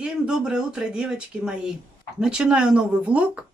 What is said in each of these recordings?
Всем доброе утро, девочки мои! Начинаю новый влог.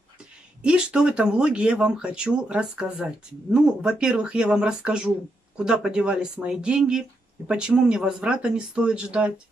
И что в этом влоге я вам хочу рассказать? Ну, во-первых, я вам расскажу, куда подевались мои деньги и почему мне возврата не стоит ждать.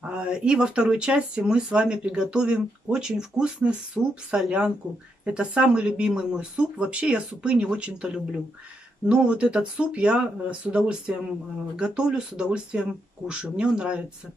А, и во второй части мы с вами приготовим очень вкусный суп-солянку. Это самый любимый мой суп. Вообще я супы не очень-то люблю. Но вот этот суп я э, с удовольствием э, готовлю, с удовольствием кушаю. Мне он нравится.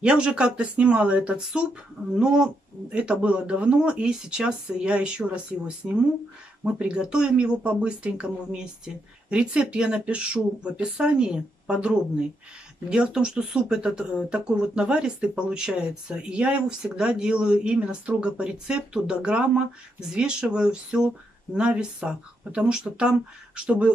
Я уже как-то снимала этот суп, но это было давно, и сейчас я еще раз его сниму. Мы приготовим его по-быстренькому вместе. Рецепт я напишу в описании подробный. Дело в том, что суп этот э, такой вот наваристый получается, и я его всегда делаю именно строго по рецепту, до грамма, взвешиваю все на весах. Потому что там, чтобы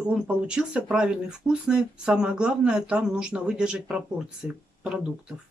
он получился правильный, вкусный, самое главное, там нужно выдержать пропорции продуктов.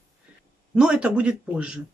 Но это будет позже.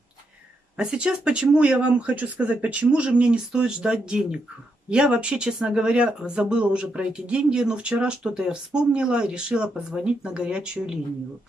А сейчас почему я вам хочу сказать, почему же мне не стоит ждать денег. Я вообще, честно говоря, забыла уже про эти деньги, но вчера что-то я вспомнила и решила позвонить на горячую линию.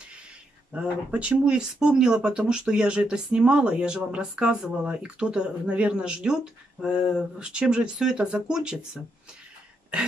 Э, почему и вспомнила? Потому что я же это снимала, я же вам рассказывала, и кто-то, наверное, ждет, э, чем же все это закончится.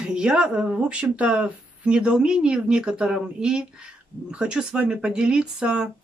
Я, э, в общем-то, в недоумении в некотором и хочу с вами поделиться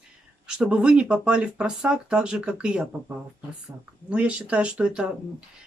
чтобы вы не попали в просак так же, как и я попала в просак. Но я считаю, что это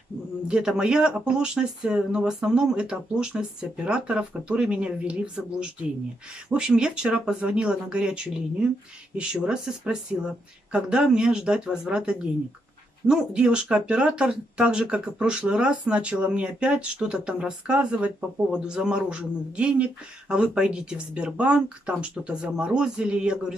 где-то моя оплошность, но в основном это оплошность операторов, которые меня ввели в заблуждение. В общем, я вчера позвонила на горячую линию еще раз и спросила, когда мне ждать возврата денег. Ну, девушка-оператор, так же, как и в прошлый раз, начала мне опять что-то там рассказывать по поводу замороженных денег. А вы пойдите в Сбербанк, там что-то заморозили. Я говорю,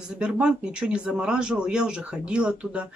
Сбербанк ничего не замораживал, я уже ходила туда.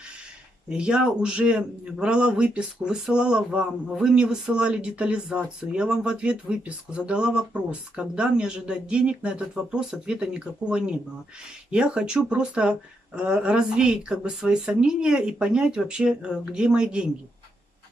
Я уже брала выписку, высылала вам, вы мне высылали детализацию, я вам в ответ выписку, задала вопрос, когда мне ожидать денег, на этот вопрос ответа никакого не было. Я хочу просто развеять как бы свои сомнения и понять вообще, э, где мои деньги.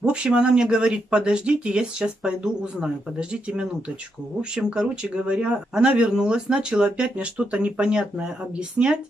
В общем, она мне говорит, подождите, я сейчас пойду узнаю, подождите минуточку. В общем, короче говоря, она вернулась, начала опять мне что-то непонятное объяснять.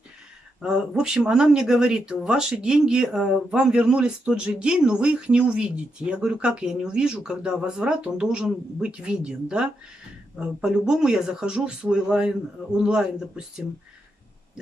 Э, в общем, она мне говорит, ваши деньги э, вам вернулись в тот же день, но вы их не увидите. Я говорю, как я не увижу, когда возврат, он должен быть виден, да? Э, по-любому я захожу в свой онлайн, онлайн, допустим,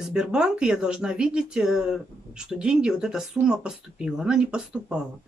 Сбербанк, я должна видеть, что деньги, вот эта сумма поступила. Она не поступала.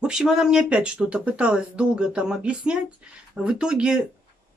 В общем, она мне опять что-то пыталась долго там объяснять. В итоге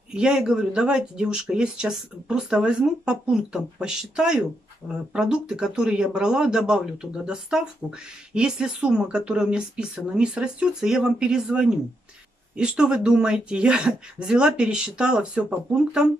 я ей говорю, давайте, девушка, я сейчас просто возьму по пунктам, посчитаю, Э, продукты, которые я брала, добавлю туда доставку. И если сумма, которая у меня списана, не срастется, я вам перезвоню. И что вы думаете? Я взяла, пересчитала все по пунктам,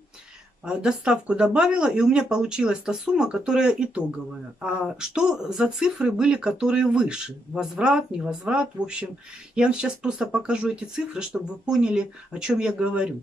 доставку добавила, и у меня получилась та сумма, которая итоговая. А что за цифры были, которые выше? Возврат, не возврат? В общем, я вам сейчас просто покажу эти цифры, чтобы вы поняли, о чем я говорю.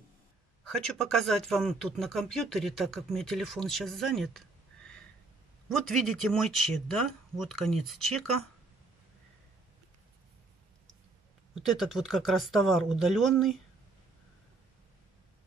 Хочу показать вам тут на компьютере, так как у телефон сейчас занят. Вот видите мой чек, да? Вот конец чека. Вот этот вот как раз товар удаленный.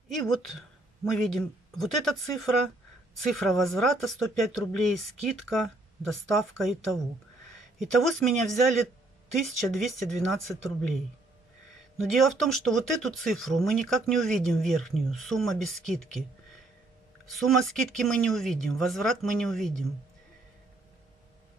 И вот мы видим вот эта цифра, цифра возврата 105 рублей, скидка, доставка и того. Итого с меня взяли 1212 рублей. Но дело в том, что вот эту цифру мы никак не увидим верхнюю, сумма без скидки. Сумма скидки мы не увидим, возврат мы не увидим.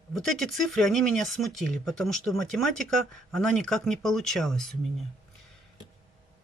Вот эти цифры, они меня смутили, потому что математика, она никак не получалась у меня.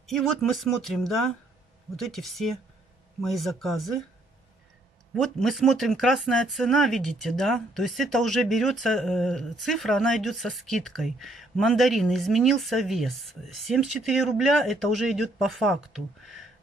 И вот мы смотрим, да, вот эти все мои заказы. Вот мы смотрим красная цена, видите, да? То есть это уже берется э, цифра, она идет со скидкой. Мандарины изменился вес. 74 рубля это уже идет по факту.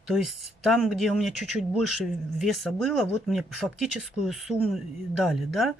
То есть там, где у меня чуть-чуть больше веса было, вот мне фактическую сумму дали, да.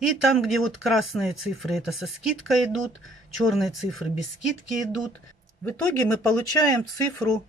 И там, где вот красные цифры, это со скидкой идут, черные цифры без скидки идут. В итоге мы получаем цифру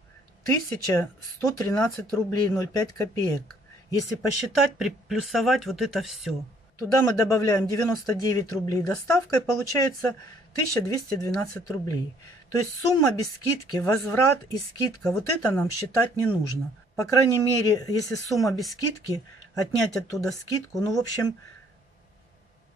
1113 рублей 05 копеек. Если посчитать, приплюсовать вот это все. Туда мы добавляем 99 рублей доставкой, получается 1212 рублей. То есть сумма без скидки, возврат и скидка, вот это нам считать не нужно. По крайней мере, если сумма без скидки, отнять оттуда скидку, ну, в общем,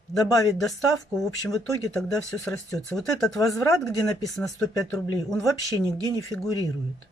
добавить доставку, в общем, в итоге тогда все срастется. Вот этот возврат, где написано 105 рублей, он вообще нигде не фигурирует.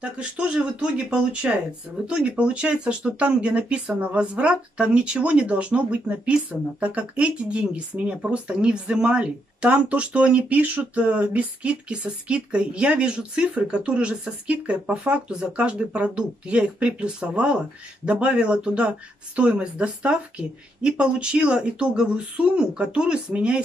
Так и что же в итоге получается? В итоге получается, что там, где написано возврат, там ничего не должно быть написано, так как эти деньги с меня просто не взимали. Там то, что они пишут э, без скидки, со скидкой, я вижу цифры, которые же со скидкой по факту за каждый продукт. Я их приплюсовала, добавила туда стоимость доставки и получила итоговую сумму, которую с меня и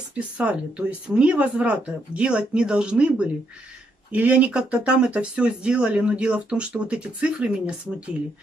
списали. То есть мне возврата делать не должны были. Или они как-то там это все сделали, но дело в том, что вот эти цифры меня смутили.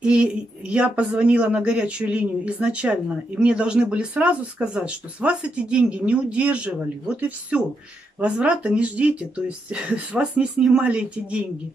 И я позвонила на горячую линию изначально, и мне должны были сразу сказать, что с вас эти деньги не удерживали. Вот и все. Возврата не ждите, то есть с вас не снимали эти деньги.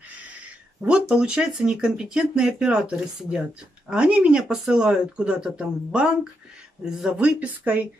Вот, получается, некомпетентные операторы сидят. А они меня посылают куда-то там в банк за выпиской,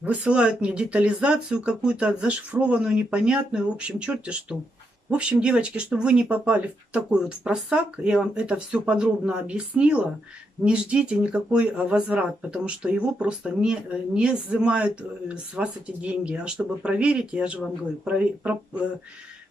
высылают мне детализацию какую-то зашифрованную, непонятную, в общем, черти что. В общем, девочки, чтобы вы не попали в такой вот в просак, я вам это все подробно объяснила, не ждите никакой э, возврат, потому что его просто не, э, не взимают э, с вас эти деньги. А чтобы проверить, я же вам говорю, провер, про,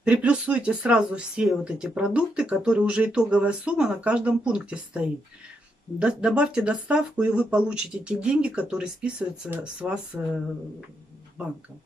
приплюсуйте сразу все вот эти продукты, которые уже итоговая сумма на каждом пункте стоит. Добавьте доставку, и вы получите те деньги, которые списываются с вас банком.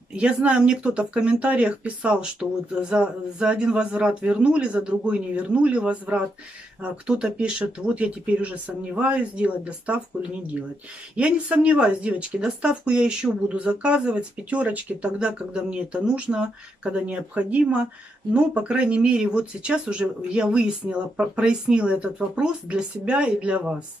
Я знаю, мне кто-то в комментариях писал, что вот за, за один возврат вернули, за другой не вернули возврат. А кто-то пишет, вот я теперь уже сомневаюсь, делать доставку или не делать. Я не сомневаюсь, девочки, доставку я еще буду заказывать с пятерочки тогда, когда мне это нужно, когда необходимо. Но, по крайней мере, вот сейчас уже я выяснила, прояснила этот вопрос для себя и для вас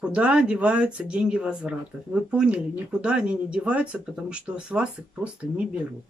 куда деваются деньги возврата. Вы поняли, никуда они не деваются, потому что с вас их просто не берут.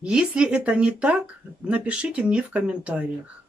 Если это не так, напишите мне в комментариях.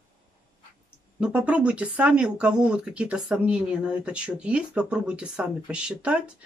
Но попробуйте сами, у кого вот какие-то сомнения на этот счет есть, попробуйте сами посчитать.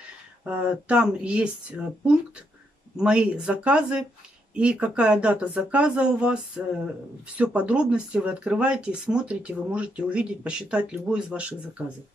Э, там есть э, пункт «Мои заказы» и какая дата заказа у вас. Э, Все подробности вы открываете и смотрите, вы можете увидеть, посчитать любой из ваших заказов.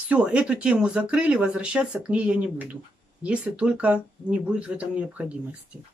Все, эту тему закрыли, возвращаться к ней я не буду, если только не будет в этом необходимости.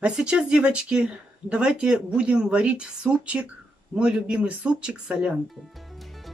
А сейчас, девочки, давайте будем варить супчик, мой любимый супчик, солянку.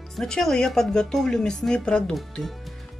Сначала я подготовлю мясные продукты.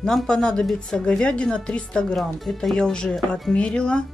Нам понадобится говядина 300 грамм, это я уже отмерила.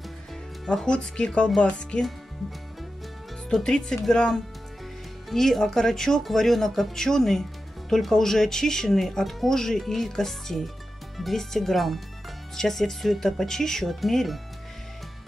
Охотские колбаски 130 грамм. И окорочок варено-копченый только уже очищенный от кожи и костей. 200 грамм. Сейчас я все это почищу, отмерю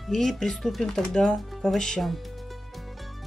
и приступим тогда к овощам.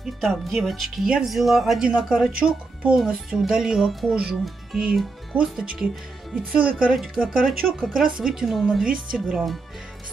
Итак, девочки, я взяла один окорочок, полностью удалила кожу и косточки. И целый окорочок как раз вытянул на 200 грамм.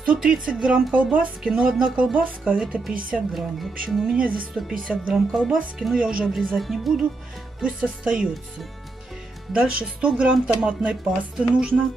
130 грамм колбаски, но одна колбаска это 50 грамм. В общем, у меня здесь 150 грамм колбаски, но я уже обрезать не буду, пусть остается. Дальше 100 грамм томатной пасты нужно,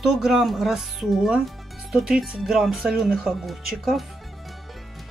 100 грамм рассола, 130 грамм соленых огурчиков,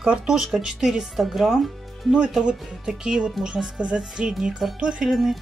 картошка 400 грамм. Ну, это вот такие вот, можно сказать, средние картофелины.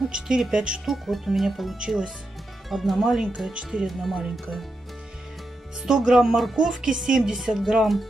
Ну, 4-5 штук. Вот у меня получилось одна маленькая, 4 одна маленькая. 100 грамм морковки, 70 грамм.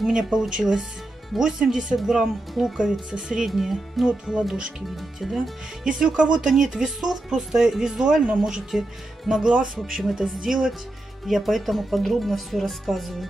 У меня получилось 80 грамм луковицы средние, ну вот в ладошке видите, да. Если у кого-то нет весов, просто визуально можете на глаз, в общем, это сделать. Я поэтому подробно все рассказываю.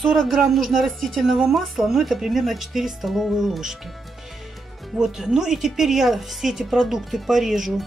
40 грамм нужно растительного масла, ну это примерно 4 столовые ложки. Вот, ну и теперь я все эти продукты порежу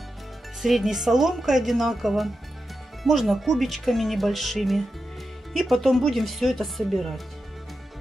средней соломкой одинаково. Можно кубичками небольшими. И потом будем все это собирать.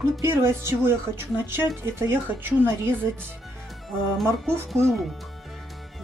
Ну, первое, с чего я хочу начать, это я хочу нарезать э, морковку и лук.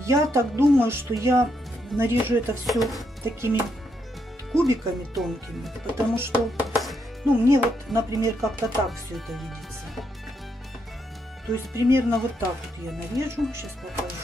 Я так думаю, что я нарежу это все такими кубиками тонкими, потому что, ну, мне вот, например, как-то так все это видится. То есть примерно вот так вот я нарежу, сейчас покажу.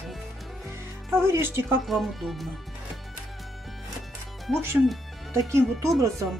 А вы режьте, как вам удобно. В общем, таким вот образом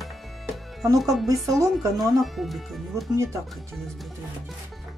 оно как бы и соломка, но она кубиками. Вот мне так хотелось бы это видеть.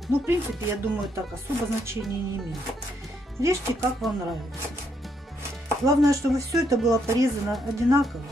Ну, в принципе, я думаю, так особо значения не имеет. Режьте, как вам нравится. Главное, чтобы все это было порезано одинаково.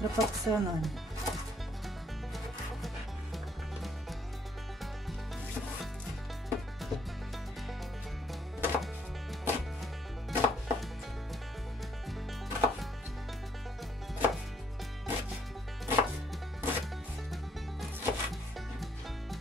пропорционально.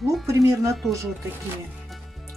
Лук примерно тоже вот такими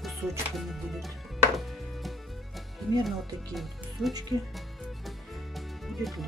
кусочками будет. Примерно вот такие вот кусочки будет лук.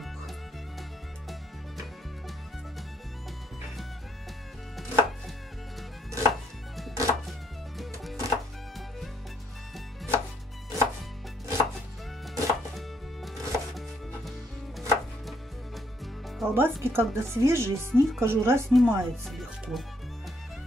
Колбаски, когда свежие, с них кожура снимается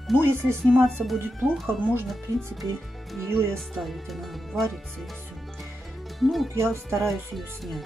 Но если сниматься будет плохо, можно, в принципе, ее и оставить. Она варится и все. Ну, вот я стараюсь ее снять.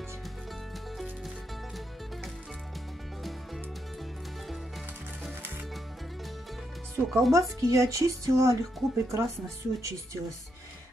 Все, колбаски я очистила, легко, прекрасно все очистилось.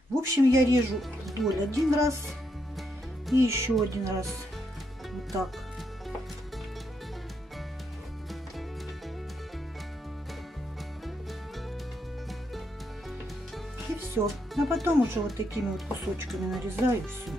В общем, я режу вдоль один раз и еще один раз. Вот так. Все. А потом уже вот такими вот кусочками нарезаю все.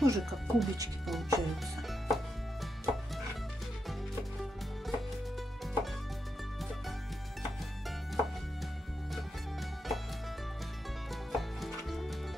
Тоже как кубички получаются.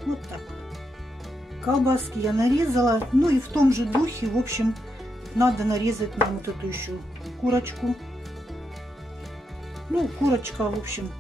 Вот так. Колбаски я нарезала. Ну и в том же духе, в общем, надо нарезать нам вот эту еще курочку. Ну, курочка, в общем,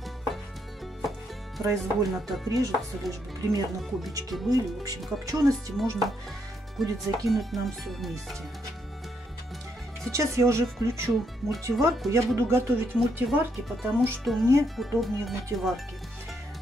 произвольно так режется, лишь бы примерно кубички были. В общем, копчености можно будет закинуть нам все вместе. Сейчас я уже включу мультиварку. Я буду готовить в мультиварке, потому что мне удобнее в мультиварке.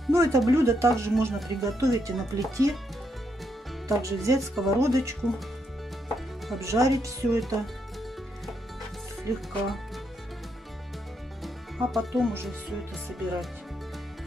Но это блюдо также можно приготовить и на плите. Также взять сковородочку, обжарить все это слегка а потом уже все это собирать.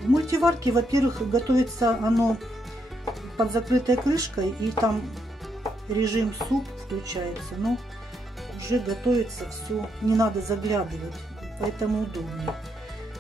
В мультиварке, во-первых, готовится оно под закрытой крышкой, и там режим суп включается, но уже готовится все, не надо заглядывать, поэтому удобнее.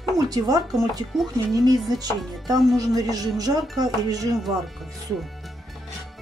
Ну, мультиварка, мультикухня не имеет значения. Там нужен режим жарко и режим варка. Все.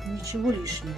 Ничего лишнего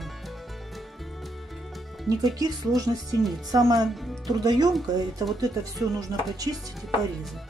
никаких сложностей нет. Самое трудоемкое, это вот это все нужно почистить и порезать.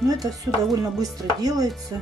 Но это все довольно быстро делается.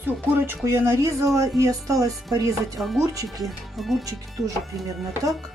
Все, курочку я нарезала и осталось порезать огурчики. Огурчики тоже примерно так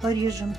порежем.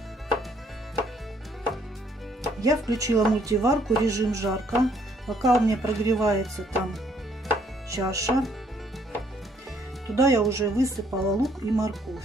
Я включила мультиварку, режим жарко. Пока у меня прогревается там чаша, Туда я уже высыпала лук и морковь.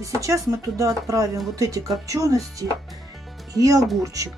И сейчас мы туда отправим вот эти копчености и огурчик.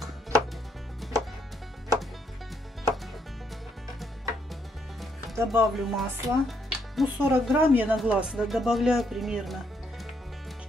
Добавлю масло. Ну, 40 грамм я на глаз добавляю примерно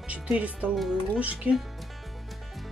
4 столовые ложки.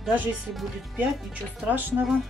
Даже если будет 5, ничего страшного.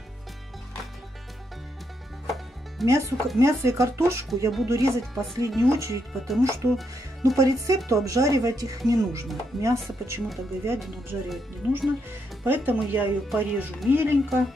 Мясо, мясо и картошку я буду резать в последнюю очередь, потому что ну, по рецепту обжаривать их не нужно. Мясо почему-то говядину обжаривать не нужно. Поэтому я ее порежу меленько,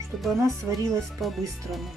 чтобы она сварилась по-быстрому.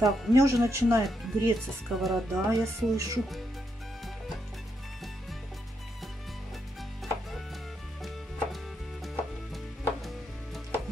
Так, у меня уже начинает греться сковорода, я слышу.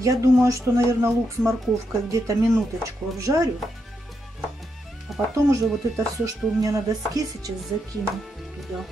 Я думаю, что, наверное, лук с морковкой где-то минуточку обжарю. А потом уже вот это все, что у меня на доске сейчас закину туда.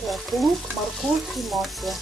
Так, лук, морковь и масло.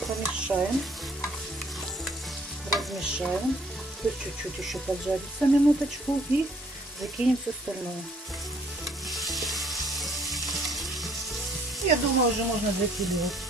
Помешаем. Размешаем. Чуть-чуть еще поджарится минуточку. И закинем все остальное. Я думаю, уже можно закидывать.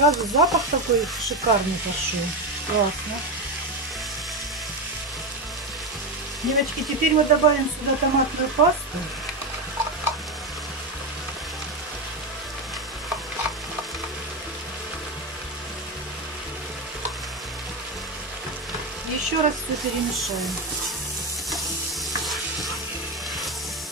Сразу запах такой шикарный пошел. Классно. Девочки, теперь мы добавим сюда томатную пасту. Еще раз все перемешаем.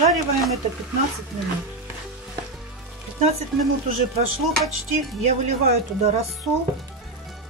Обжариваем это 15 минут. 15 минут уже прошло почти. Я выливаю туда рассол,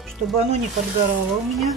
чтобы оно не подгорало у меня.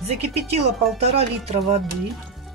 Закипятила полтора литра воды.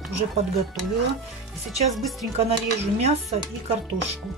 Уже подготовила. Сейчас быстренько нарежу мясо и картошку.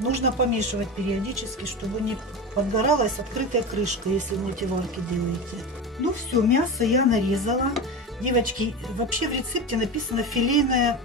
Нужно помешивать периодически, чтобы не подгоралась открытая крышка, если вы эти варки делаете. Ну все, мясо я нарезала. Девочки, вообще в рецепте написано филейная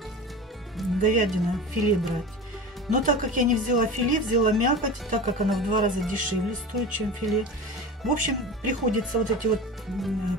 говядина, филе брать. Но так как я не взяла филе, взяла мякоть, так как она в два раза дешевле стоит, чем филе. В общем, приходится вот эти вот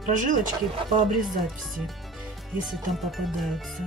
прожилочки пообрезать все, если там попадаются.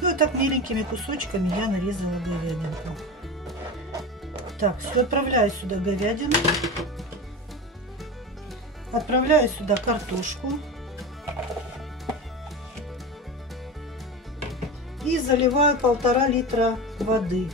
Ну и так меленькими кусочками я нарезала говядинку. Так, все, отправляю сюда говядину. Отправляю сюда картошку. И заливаю полтора литра воды.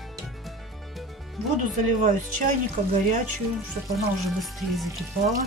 Воду заливаю с чайника горячую, чтобы она уже быстрее закипала.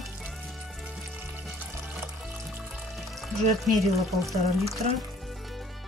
Уже отмерила полтора литра.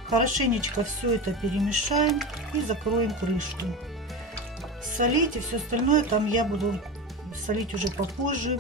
Хорошенечко все это перемешаем и закроем крышку солить, и все остальное там я буду солить уже попозже.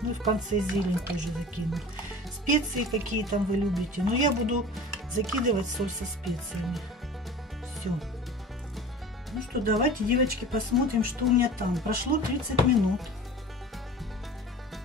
Ну и в конце зелень тоже закину. Специи какие там вы любите. Но я буду закидывать соль со специями. Все. Ну что, давайте, девочки, посмотрим, что у меня там. Прошло 30 минут.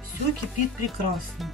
Все кипит прекрасно.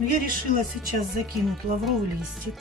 Но я решила сейчас закинуть лавровый листик.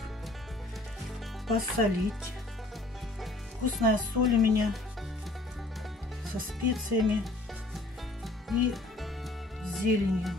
Посолить. Вкусная соль у меня со специями и зеленью.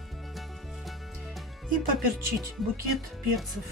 И поперчить букет перцев.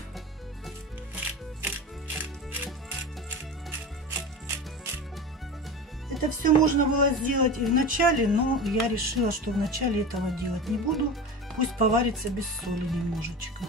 Это все можно было сделать и в начале, но я решила, что в начале этого делать не буду. Пусть поварится без соли немножечко.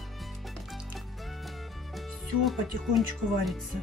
Все потихонечку варится.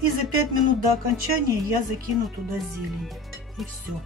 И за 5 минут до окончания я закину туда зелень и все.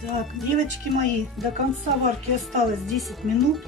Так, девочки мои, до конца варки осталось 10 минут.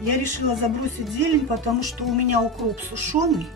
Я решила забросить зелень, потому что у меня укроп сушеный,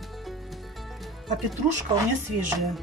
а петрушка у меня свежая.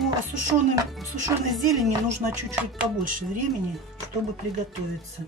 Ну, а сушеной, сушеной зелени нужно чуть-чуть побольше времени, чтобы приготовиться.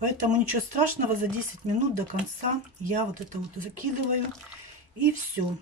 Поэтому ничего страшного, за 10 минут до конца я вот это вот закидываю. И все.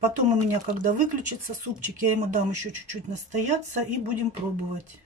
Потом у меня, когда выключится супчик, я ему дам еще чуть-чуть настояться и будем пробовать.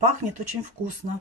Пахнет очень вкусно.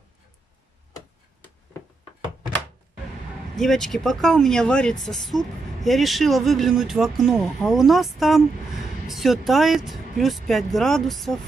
Девочки, пока у меня варится суп, я решила выглянуть в окно. А у нас там все тает, плюс 5 градусов.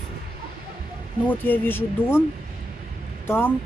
Ну вот я вижу Дон, там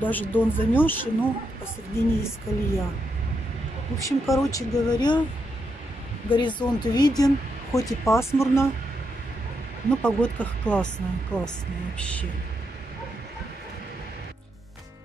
даже Дон замерзший, но посередине есть колея. В общем, короче говоря, Горизонт виден, хоть и пасмурно, но погодка классная, классная вообще.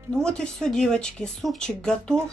Ну вот и все, девочки. Супчик готов.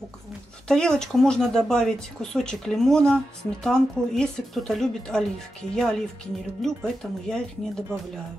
В тарелочку можно добавить кусочек лимона, сметанку, если кто-то любит оливки. Я оливки не люблю, поэтому я их не добавляю.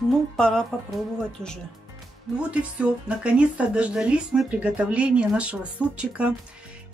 Ну, пора попробовать уже. Ну вот и все. Наконец-то дождались мы приготовления нашего супчика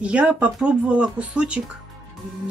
я попробовала кусочек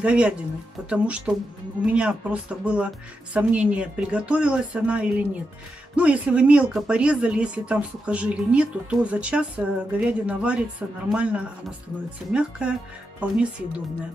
говядины, потому что у меня просто было сомнение, приготовилась она или нет. Ну, если вы мелко порезали, если там сухожилий нету, то за час э, говядина варится нормально, она становится мягкая, вполне съедобная.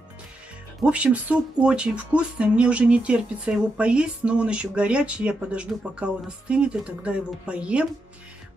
В общем, суп очень вкусный, мне уже не терпится его поесть, но он еще горячий, я подожду, пока он остынет, и тогда его поем.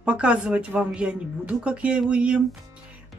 Показывать вам я не буду, как я его ем.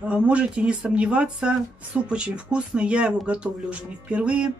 А, можете не сомневаться, суп очень вкусный, я его готовлю уже не впервые,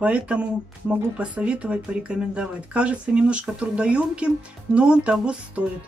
поэтому могу посоветовать, порекомендовать. Кажется немножко трудоемким, но он того стоит.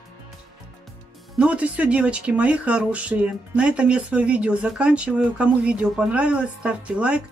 Ну вот и все, девочки мои хорошие. На этом я свое видео заканчиваю. Кому видео понравилось, ставьте лайк.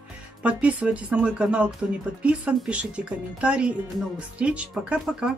Подписывайтесь на мой канал, кто не подписан. Пишите комментарии и до новых встреч. Пока-пока.